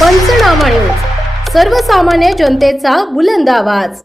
पंचनामा न्यूज सर्वसामान्य जनतेचा बुलंद आवाज.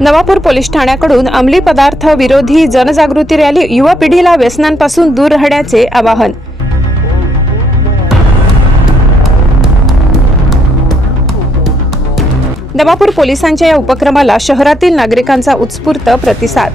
नवापूर पोलीस ठाण्याकडून अंमली पदार्थ विरोधी जनजागृती रॅली युवा पिढीला व्यसनांपासून दूर राहण्याचे आवाहन. नवापूर पोलिसांच्या या उपक्रमाला शहरातील नागरिकांचा उत्स्फूर्त प्रतिसाद.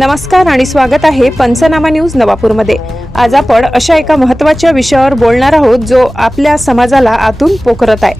नमस्कार आणि स्वागत आहे पंचनामा न्यूज नवापूरमध्ये. आज आपण अशा एका महत्त्वाच्या विषयावर बोलणार आहोत जो आपल्या समाजाला आतून पोखरत आहे.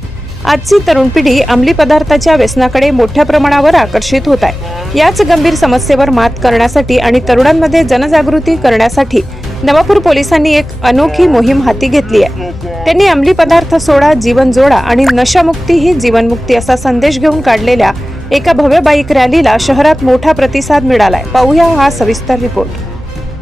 आजची तरुण पिढी अंमली पदार्थाच्या व्यसनाकडे मोठ्या प्रमाणावर आकर्षित होत आहे. याच गंभीर समस्येवर मात करण्यासाठी आणि तरुणांमध्ये जनजागृती करण्यासाठी नवापूर पोलिसांनी एक अनोखी मोहीम हाती घेतली आहे. त्यांनी अंमली पदार्थ सोडा जीवन जोडा आणि नशामुक्ती ही जीवनमुक्ती असा संदेश घेऊन काढलेल्या एका भव्य बाईक रॅलीला शहरात मोठा प्रतिसाद मिळालाय. पाहूया हा सविस्तर रिपोर्ट.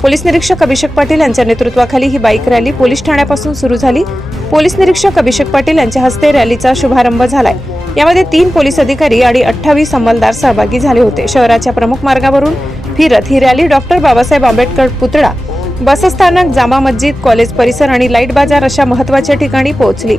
पोलीस निरीक्षक अभिषेक पाटील यांच्या नेतृत्वाखाली ही बाईक रॅली पोलीस ठाण्यापासून सुरू झाली. पोलीस निरीक्षक अभिषेक पाटील यांच्या हस्ते रॅलीचा शुभारंभ झालाय. यामध्ये तीन पोलीस अधिकारी आणि अठ्ठावीस अंमलदार सहभागी झाले होते. शहराच्या प्रमुख मार्गावरून फिरत ही रॅली डॉक्टर बाबासाहेब आंबेडकर पुतळा बसस्थानक जामा मस्जिद कॉलेज परिसर आणि लाइट बाजार अशा महत्त्वाच्या ठिकाणी पोहोचली.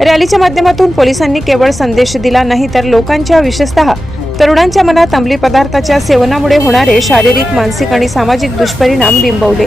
रॅलीच्या माध्यमातून पोलिसांनी केवळ संदेश दिला नाही तर लोकांच्या विशेषतः तरुणांच्या मनात अंमली पदार्थाच्या सेवनामुळे होणारे शारीरिक मानसिक आणि सामाजिक दुष्परिणाम बिंबवले.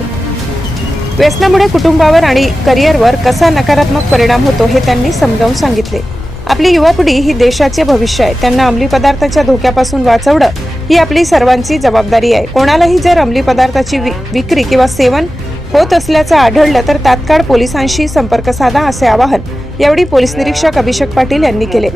व्यसनामुळे कुटुंबावर आणि करिअरवर कसा नकारात्मक परिणाम होतो हे त्यांनी समजावून सांगितले. आपली युवा पिढी ही देशाचे भविष्य आहे. त्यांना अंमली पदार्थाच्या धोक्यापासून वाचवणं ही आपली सर्वांची जबाबदारी आहे. कोणालाही जर अंमली पदार्थाची विक्री किंवा सेवन होत असल्याचं आढळलं तर तात्काळ पोलिसांशी संपर्क साधा असे आवाहन यावेळी पोलीस निरीक्षक अभिषेक पाटील यांनी केले.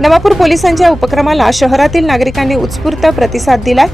नवापूर पोलिसांच्या उपक्रमाला शहरातील नागरिकांनी उत्स्फूर्त प्रतिसाद दिलाय.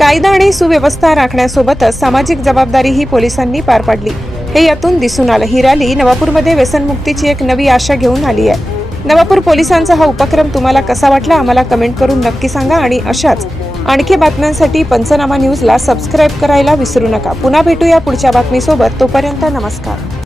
कायदा आणि सुव्यवस्था राखण्यासोबतच सामाजिक जबाबदारीही पोलिसांनी पार पाडली. हे यातून दिसून आलं. ही रॅली नवापूरमध्ये व्यसनमुक्तीची एक नवी आशा घेऊन आली आहे. नवापूर पोलिसांचा हा उपक्रम तुम्हाला कसा वाटला आम्हाला कमेंट करून नक्की सांगा आणि अशाच आणखी बातम्यांसाठी पंचनामा न्यूजला सबस्क्राईब करायला विसरू नका. पुन्हा भेटूया पुढच्या बातमीसोबत. तोपर्यंत नमस्कार.